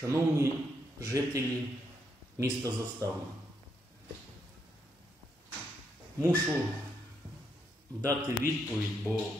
Шановні жителі міста Заставна, мушу дати відповідь, бо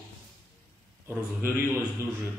розгорілась дуже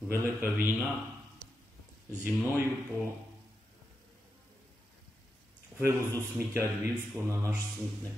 велика війна зі мною по вивозу сміття Львівського на наш смітник.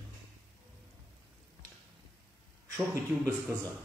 Що хотів би сказати?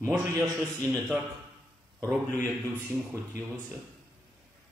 Може, я щось і не так роблю, як би всім хотілося,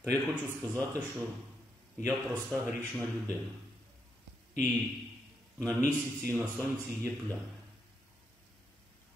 то я хочу сказати, що я проста грішна людина. І на місяці і на сонці є плями.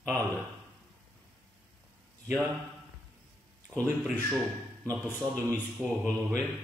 Але я, коли прийшов на посаду міського голови,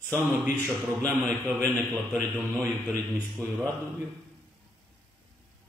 сама більша проблема, яка виникла передо мною перед міською радою,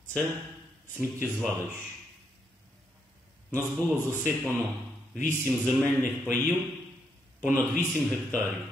це сміттєзвалище. Нас було засипано 8 земельних паїв, понад 8 гектарів.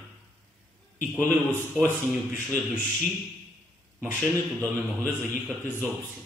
І коли ось осінню пішли дощі, машини туди не могли заїхати зовсім.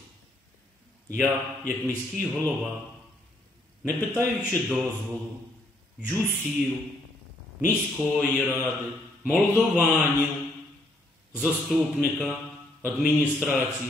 Я, як міський голова, не питаючи дозволу, джусів, міської ради, молдованів, заступника адміністрації,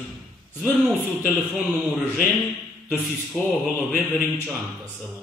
звернувся у телефонному режимі до сільського голови Веренчанка села.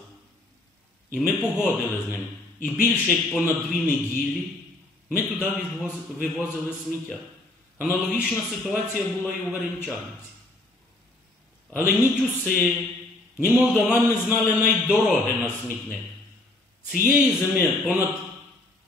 І ми погодили з ним. І більше як понад дві неділі ми туди вивозили сміття. Аналогічна ситуація була і у Веренчанці. Але ні дюси, ні молдаван не знали навіть дороги на смітник. Цієї зими понад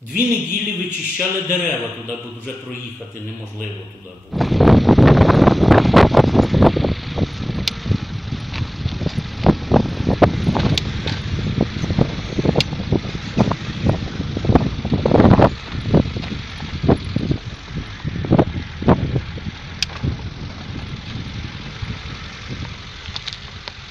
дві неділі вичищали дерева туди, бо вже проїхати неможливо туди було.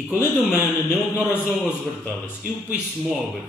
І коли до мене неодноразово звертались і в письмових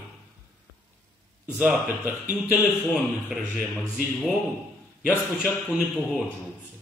запитах, і в телефонних режимах зі Львову, я спочатку не погоджувався.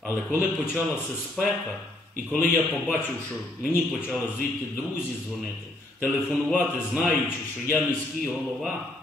Але коли почалася спека, і коли я побачив, що мені почали звідти друзі дзвонити, телефонувати, знаючи, що я міський голова,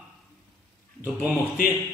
допомогти,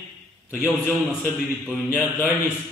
то я взяв на себе відповідальність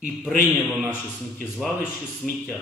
і прийняло наше сміттєзвалище сміття.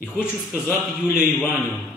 І хочу сказати, Юлія Іванівна,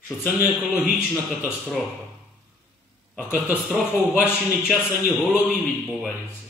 що це не екологічна катастрофа, а катастрофа у вашій не час ані голові відбувається.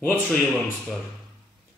От що я вам скажу.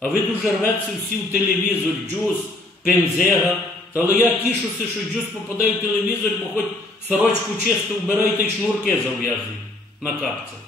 А ви дуже рветеся всі в телевізор, джус, пензега. Та але я тішуся, що джус попадає в телевізор, бо хоч сорочку чисто вбирайте і шнурки зав'язують на капцях.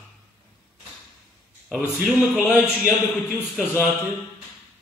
А Василю Миколаївичу я би хотів сказати,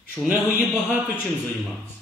що в нього є багато чим займатися.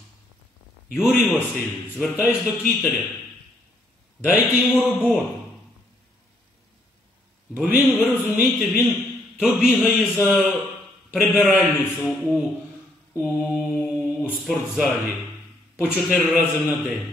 Юрій Васильович, звертаюсь до кітаря, дайте йому роботу. Бо він, ви розумієте, він то бігає за прибиральницю у, у, у спортзалі по чотири рази на день.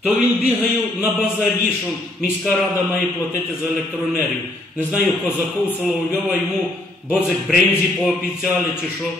То він бігає на базарі, що міська рада має платити за електроенергію. Не знаю, козаков Соловйова йому бозик брензі пообіцяли чи що.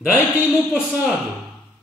Дайте йому посаду,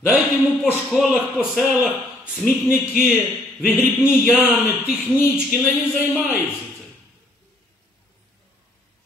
дайте йому по школах, по селах смітники, вигрібні ями, технічки, на він займається цим.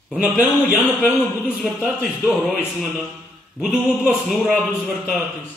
Бо, напевно, я, напевно, буду звертатись до Гройсмана, буду в обласну раду звертатись.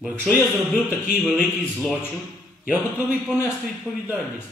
Бо якщо я зробив такий великий злочин, я готовий понести відповідальність.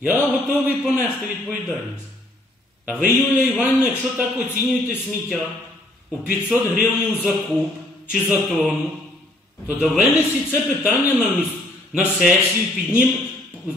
Я готовий понести відповідальність. А ви, Юлія Іванівна, якщо так оцінюєте сміття у 500 гривень за куб чи за тонну, то до це питання на, міс... на сесію, піднім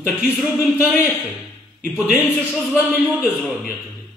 такі зробимо тарифи. І подивимося, що з вами люди зроблять тоді.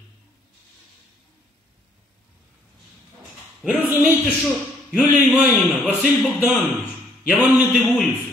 Ви розумієте, що Юлія Іванівна, Василь Богданович, я вам не дивуюся,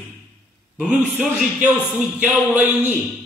бо ви все життя у сміття у лайні.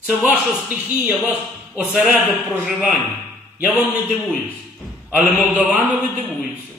Це ваша стихія, ваш осередок проживання. Я вам не дивуюся. Але Молдаванові дивуюся.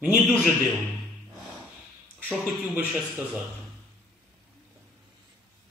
Мені дуже дивно. Що хотів би ще сказати?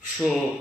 Що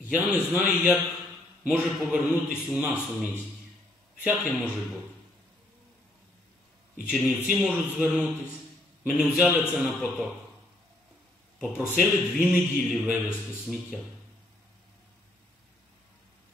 Я не знаю, як може повернутися у нас у місті. Всяке може бути. І чернівці можуть звернутися. Ми не взяли це на поток. Попросили дві неділі вивезти сміття.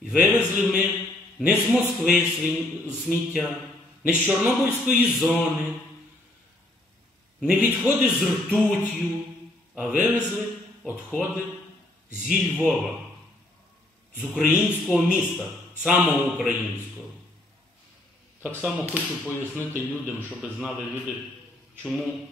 І вивезли ми не з Москви сміття, не з Чорнобильської зони, не відходи з ртуттю, а вивезли відходи зі Львова, з українського міста, самого українського. Так само хочу пояснити людям, щоб знали люди, чому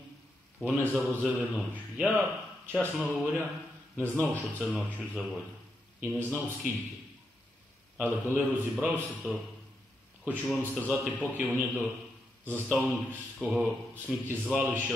вони завозили ночі. Я, чесно говоря, не знав, що це ночі заводять. І не знав скільки. Але коли розібрався, то хочу вам сказати, поки вони до заставницького сміттєзвалища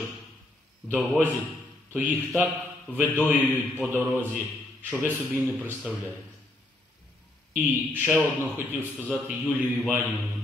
довозять, то їх так видоюють по дорозі, що ви собі не представляєте. І ще одно хотів сказати Юлію Іванівні,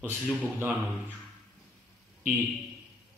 Ослю Богдановичу і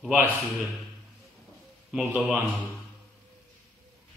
Васю Молдованову,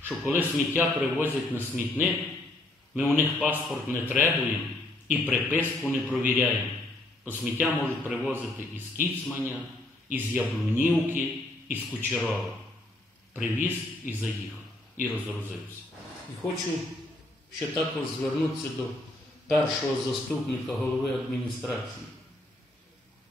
що коли сміття привозять на смітник, ми у них паспорт не требуємо і приписку не провіряємо. Бо сміття можуть привозити із Кіцманя, із Яблунівки, із Кучерова. Привіз і заїхав, і розгрузився. І хочу ще також звернутися до першого заступника голови адміністрації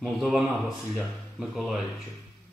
Молдована Василя Миколаївича.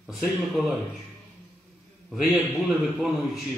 Василь Миколаївич, ви як були виконуючи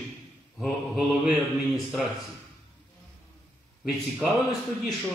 голови адміністрації, ви цікавились тоді, що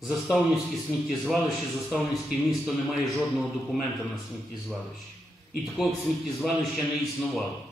заставницьке сміттєзвалище, заставницьке місто не має жодного документа на сміттєзвалище. І такого сміттєзвалища не існувало.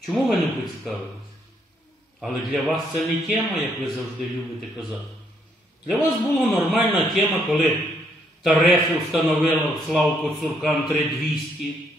Чому ви не поцікавились? Але для вас це не тема, як ви завжди любите казати. Для вас була нормальна тема, коли тарифи встановила Славко Цуркан 3200.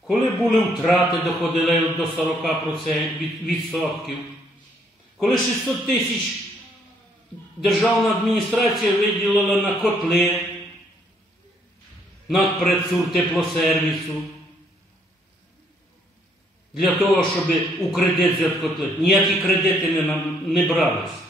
Коли були втрати, доходили до 40% відсотків. Коли 600 тисяч державна адміністрація виділила на котли, на працюр теплосервісу, для того, щоб у кредит взяти котли. Ніякі кредити не, не брались.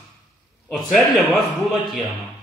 Оце для вас була тема.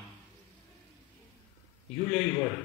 Юлія Іванівна,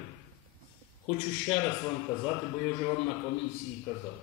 хочу ще раз вам казати, бо я вже вам на комісії казав.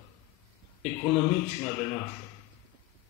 Економічна ви наша,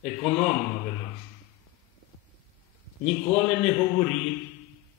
економна ви наша. Ніколи не говоріть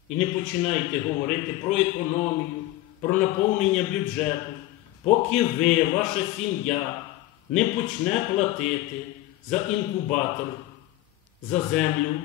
і не починайте говорити про економію, про наповнення бюджету, поки ви, ваша сім'я, не почне платити за інкубатор, за землю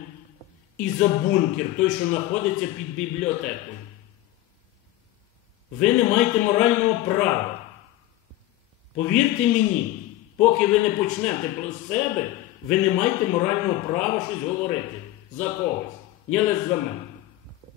і за бункер, той, що знаходиться під бібліотекою. Ви не маєте морального права. Повірте мені, поки ви не почнете про себе, ви не маєте морального права щось говорити за когось, не лише за мене.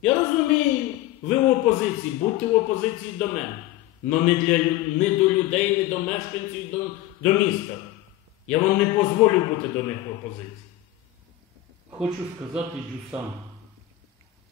Я розумію, ви в опозиції, будьте в опозиції до мене. але не, для, не до людей, не до мешканців, до, до міста. Я вам не дозволю бути до них в опозиції. Хочу сказати Джусам,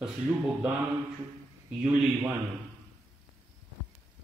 Василю Богдановичу і Юлії Іванівні,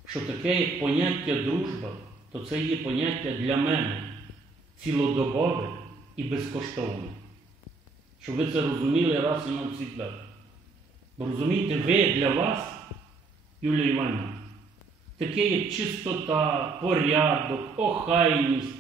що таке поняття дружба, то це є поняття для мене цілодобове і безкоштовне. Щоб ви це розуміли раз і навсігда. Бо розумієте, ви для вас, Юлія Іванівна, таке як чистота, порядок, охайність,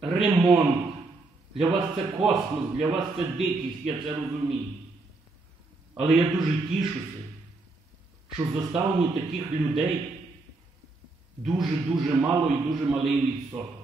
ремонт. Для вас це космос, для вас це дикість, я це розумію. Але я дуже тішуся, що в заставленні таких людей дуже-дуже мало і дуже малий відсоток.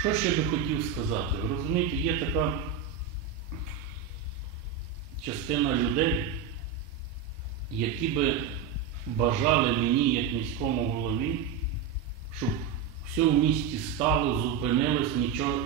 Що ще би хотів сказати? Ви розумієте, є така частина людей, які би бажали мені, як міському голові, щоб все в місті стало, зупинилось, нічого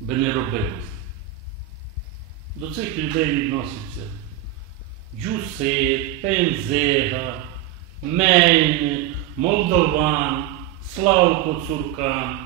би не робилось. До цих людей відносяться Джуси, Пензега, Мельник, Молдован, Славко Цуркан,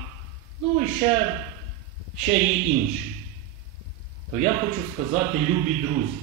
ну і ще, ще є інші. То я хочу сказати, любі друзі,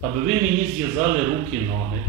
аби ви мені зв'язали руки ноги,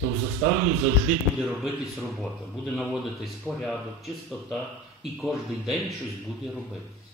то в заставні завжди буде робитись робота, буде наводитись порядок, чистота, і кожен день щось буде робитись.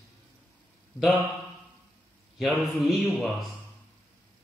Да, я розумію вас.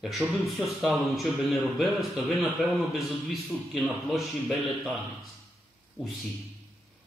Якщо б все стало, нічого би не робилось, то ви, напевно, би за дві сутки на площі били танець. Усі.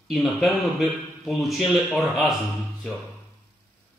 І, напевно, би отримали оргазм від цього.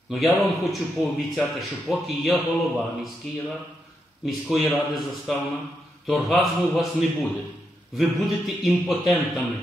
Ну я вам хочу пообіцяти, що поки є голова міської ради, міської ради заставна, то оргазму у вас не буде. Ви будете імпотентами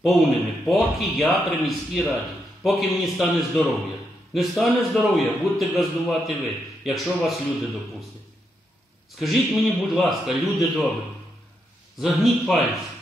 повними, поки я при міській раді, поки мені стане здоров'я. Не стане здоров'я, будете газдувати ви, якщо вас люди допустять. Скажіть мені, будь ласка, люди добрі, загніть пальці.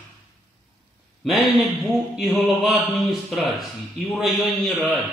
Мельник був і голова адміністрації, і у районній раді.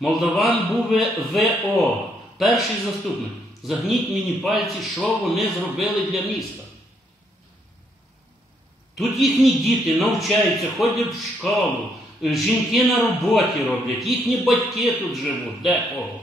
Молдаван був ВО, перший заступник. Загніть мені пальці, що вони зробили для міста. Тут їхні діти навчаються, ходять в школу, жінки на роботі роблять, їхні батьки тут живуть, декого.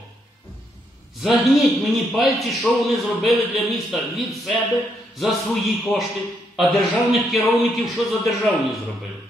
Загніть мені пальці, що вони зробили для міста від себе за свої кошти, а державних керівників що за державні зробили.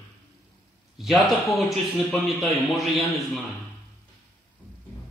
Я такого щось не пам'ятаю, може я не знаю.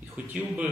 І хотів би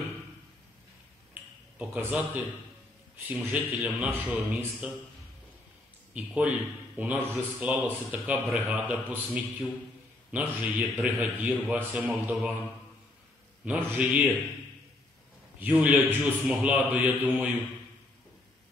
показати всім жителям нашого міста, і коль у нас вже склалася така бригада по сміттю, у нас вже є бригадір Вася Молдаван, у нас вже є Юля Джус могла би, я думаю,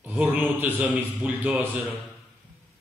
горнути замість бульдозера.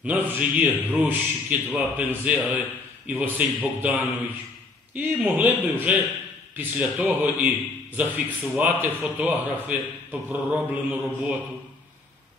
У нас вже є грузчики, два пензиги і Василь Богданович. І могли би вже після того і зафіксувати фотографи по пророблену роботу.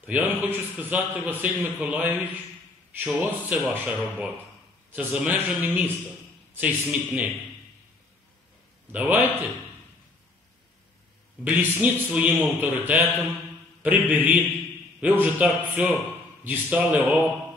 То я вам хочу сказати, Василь Миколайович, що ось це ваша робота. Це за межами міста, цей смітник. Давайте блісніть своїм авторитетом, приберіть. Ви вже так все дістали, о,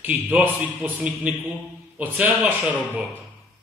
такий досвід по смітнику. Оце ваша робота.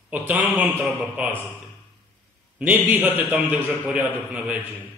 Отам вам треба пазити. Не бігати там, де вже порядок наведений.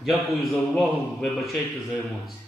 Дякую за увагу. Вибачайте за емоції.